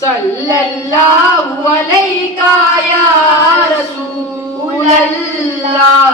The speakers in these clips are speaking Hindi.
सल्लल्लाहु अलैका या रसूल अल्लाह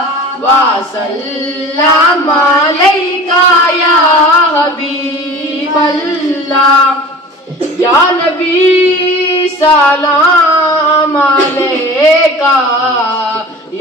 वसल्लम अलैका या हबीब अल्लाह या नबी सलाम अलैका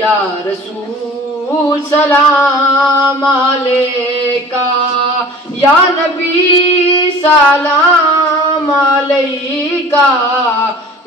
या रसूल। सलाम अलैका या नबी, सलाम अलैका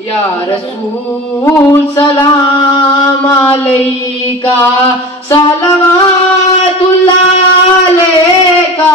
या रसूल, सलाम अलैका सलावतुल्लाह अलैका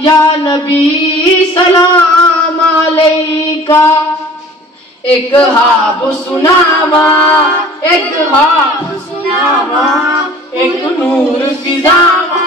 या नबी, सलाम अलैका एक हाब सुनावा, एक हाब सुनावा। एक नूर फिजावा।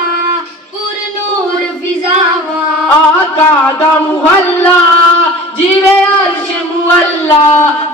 नूर फिजावा। आका दा मुहल्ला जिवे अर्श मुहल्ला।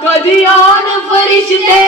कदी आन फरिश्ते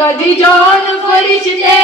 कदी जान फरिश्ते।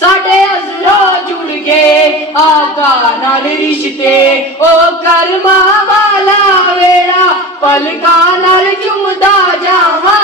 साडे अजरो जुड़ गए आका नाल रिश्ते। ओ करमा वाला वेड़ा पलका नाल चुमदा जावा।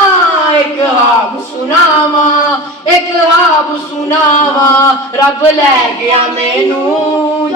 एक हाब सुनावा। एक ख्वाब सुनावा, रब लै गया मैनू।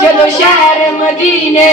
जलो शहर मदीने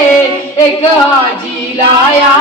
एक हाजी लाया,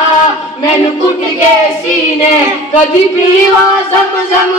मैनू कुट के सीने। कदी पीवा समझम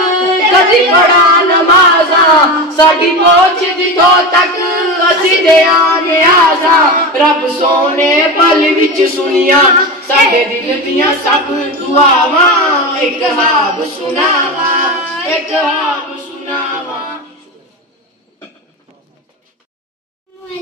कदी पड़ा नमाजा। साडी पोच जितो तक असी दे आ गया सा रब सोने पल विच सुनिया, साडे दिल दिया सब दुआवा। एक हाब सुनावा, एक हाब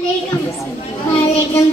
वालेकुम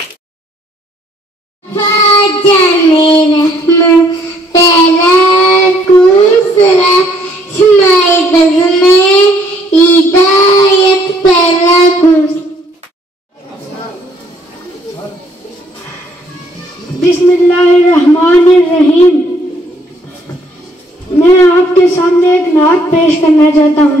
करना चाहता हूँ।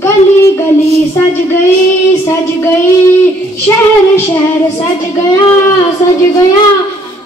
गली गली सज गई सज गई। शहर शहर सज गया सज गया।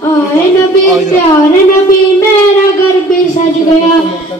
आए नबी, प्यार नबी, मेरा घर भी सज गया।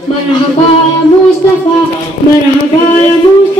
मरहबा मुस्तफ़ा मरहबा मुस्तफ़ा।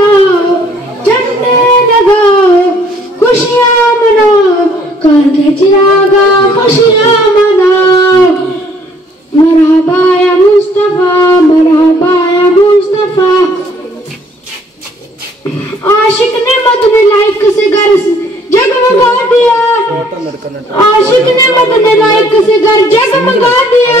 आशिक ने मदने लाइक से घर जगमगा दिया।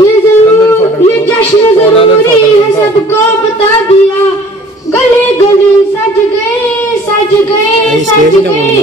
ये ज़रूर ये जश्न ज़रूरी है सबको बता दिया। गली गली सज गए सज गए सज गए।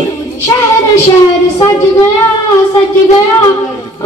शहर शहर सज गया सज गया।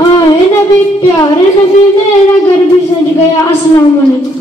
आए नबी प्यारे नबी मेरा घर भी सज गया। अस्सलाम वालेकुम।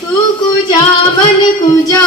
तू कुजा मन कुजा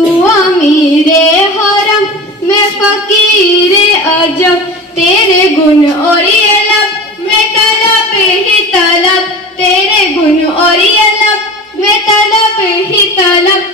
तू अमीरे हरम मैं फकीरे अजब। तेरे गुण और ये लब मैं तलब, ही तलब। तेरे गुण और ये लब मैं तलब, ही तलब।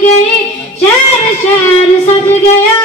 गई, शहर शहर सज गया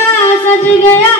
सज गया।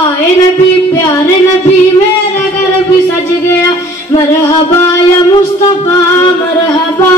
आए नबी, प्यारे नबी, मेरा घर भी सज गया। मरहबा या मुस्तफ़ा, मरहबा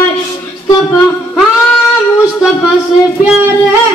मुस्तफ़ा। हाँ मुस्तफ़ा से प्यार है।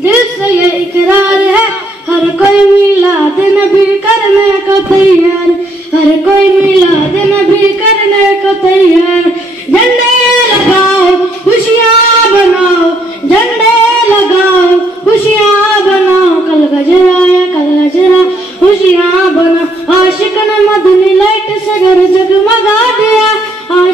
दिल से ये इकरार है। हर कोई मिलाद नबी करने को तैयार। हर कोई मिलाद नबी करने को तैयार।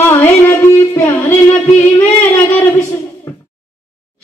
आए नबी प्यारे नबी मेरा घर भी सज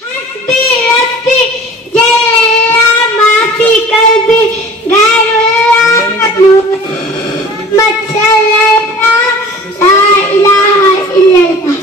हस्बी हस्बी जल्ला माफ़ी कल्बी गैरुल्लाह मसल्ला ला इलाहा इल्लल्लाह।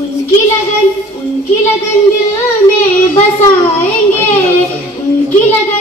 उनकी लगन उनकी लगन दिल में बसाएँगे। उनकी लगन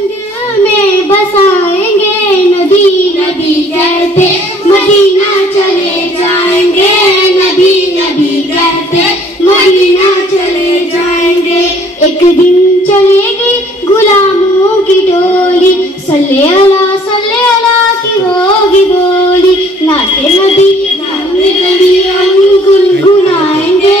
एक दिन चलेगी गुलामों की टोली सल्ले अला सल्ले अला की होगी बोली। नाते नबी नाते नबी हम गुनगुनाएँगे।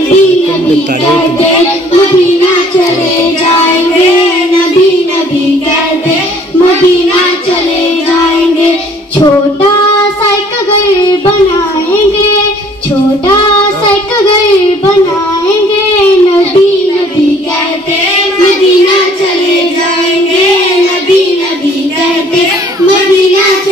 दिन नबी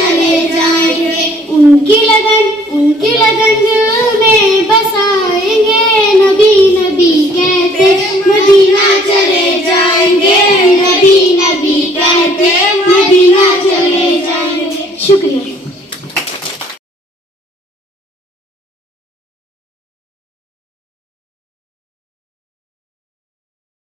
मदीना चले